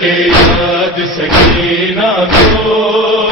کے یاد سکینہ کو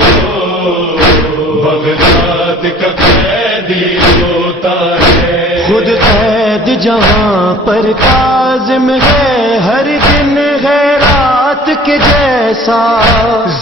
بغداد کا قیدی ہوتا ہے خود قید جہاں پر کازم ہے، ہر دن ہے رات کے جیسا۔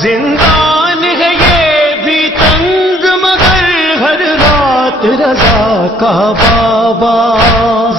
زندان ہے یہ بھی تنگ، مگر ہر رات رضا کا بابا۔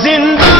زندان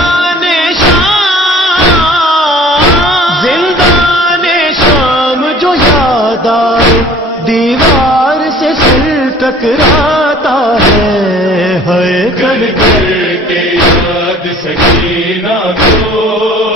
دار، دیوار سے سر ٹکراتا ہے۔ ہائے گل گل کے یاد سکینہ کو۔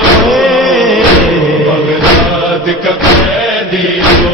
بغداد کا قیدی ہو۔